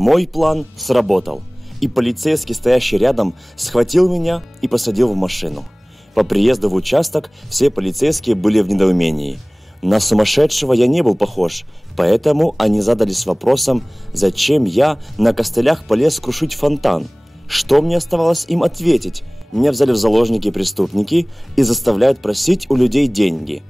Мой план сработал, и полицейский, стоящий рядом, схватил меня и посадил в машину. По приезду в участок все полицейские были в недоумении. На сумасшедшего я не был похож, поэтому они задались вопросом, зачем я на костылях полез крушить фонтан. Что мне оставалось им ответить? Меня взяли в заложники преступники и заставляют просить у людей деньги.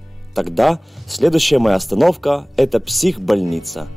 Тогда следующая моя остановка – это психбольница.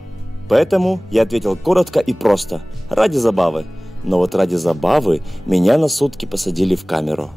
Поэтому я ответил коротко и просто, ради забавы. Но вот ради забавы меня на сутки посадили в камеру.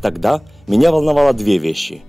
Тогда меня волновало две вещи.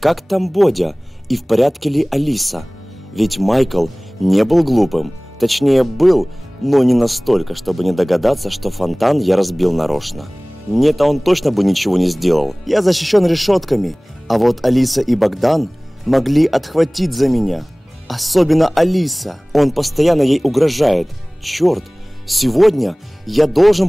Как там Бодя и в порядке ли Алиса? Ведь Майкл не был глупым. Точнее, был, но не настолько, чтобы не догадаться, что фонтан я разбил нарочно. Мне-то он точно бы ничего не сделал. Я защищен решетками. А вот Алиса и Богдан могли отхватить за меня. Особенно Алиса. Он постоянно ей угрожает. Черт, сегодня я должен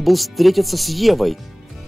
был встретиться с Евой.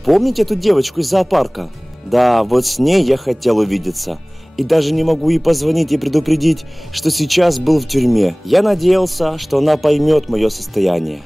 Помните эту девочку из зоопарка? Да, вот с ней я хотел увидеться. И даже не могу ей позвонить и предупредить, что сейчас был в тюрьме. Я надеялся, что она поймет мое состояние.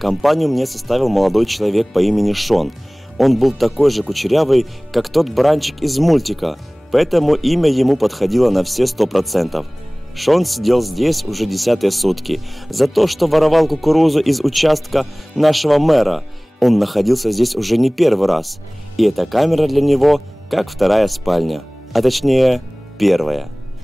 Компанию мне составил молодой человек по имени Шон. Он был такой же кучерявый, как тот бранчик из мультика, поэтому имя ему подходило на все сто процентов. Шон сидел здесь уже десятые сутки за то, что воровал кукурузу из участка нашего мэра – он находился здесь уже не первый раз, и эта камера для него как вторая спальня, а точнее первая.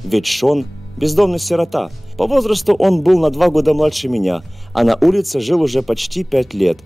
Ведь Шон – бездомный сирота. По возрасту он был на два года младше меня, а на улице жил уже почти пять лет.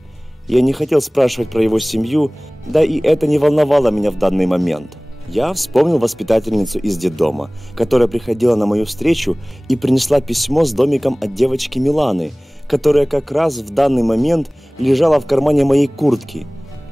Я не хотел спрашивать про его семью, да и это не волновало меня в данный момент. Я вспомнил воспитательницу из детдома, которая приходила на мою встречу и принесла письмо с домиком от девочки Миланы – которая как раз в данный момент лежала в кармане моей куртки.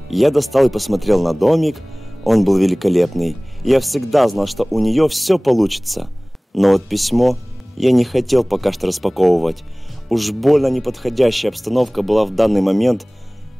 Я достал и посмотрел на домик. Он был великолепный. Я всегда знал, что у нее все получится. Но вот письмо я не хотел пока что распаковывать. Уж больно неподходящая обстановка была в данный момент,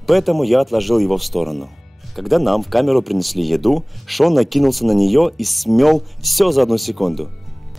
поэтому я отложил его в сторону. Когда нам в камеру принесли еду, Шон накинулся на нее и смел все за одну секунду.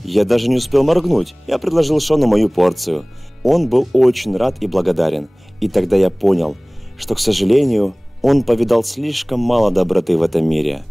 Я даже не успел моргнуть. Я предложил Шону мою порцию – он был очень рад и благодарен, и тогда я понял, что, к сожалению, он повидал слишком мало доброты в этом мире.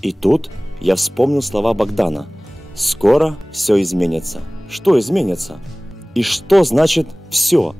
И тут я вспомнил слова Богдана. «Скоро все изменится». Что изменится? И что значит «все»?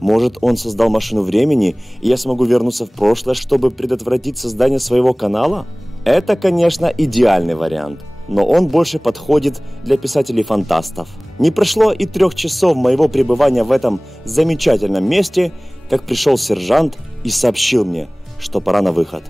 Может, он создал машину времени, и я смогу вернуться в прошлое, чтобы предотвратить создание своего канала? Это, конечно, идеальный вариант – но он больше подходит для писателей-фантастов. Не прошло и трех часов моего пребывания в этом замечательном месте, как пришел сержант и сообщил мне, что пора на выход.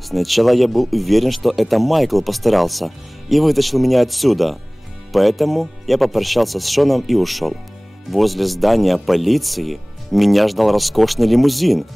Сначала я был уверен, что это Майкл постарался и вытащил меня отсюда, поэтому я попрощался с Шоном и ушел. Возле здания полиции меня ждал роскошный лимузин.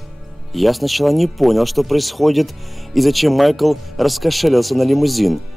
Я сначала не понял, что происходит и зачем Майкл раскошелился на лимузин –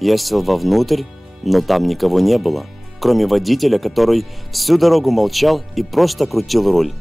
я сел вовнутрь, но там никого не было, кроме водителя, который всю дорогу молчал и просто крутил руль.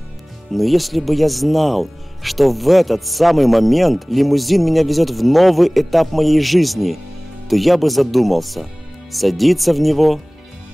Но если бы я знал, что в этот самый момент лимузин меня везет в новый этап моей жизни, то я бы задумался, садиться в него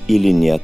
или нет.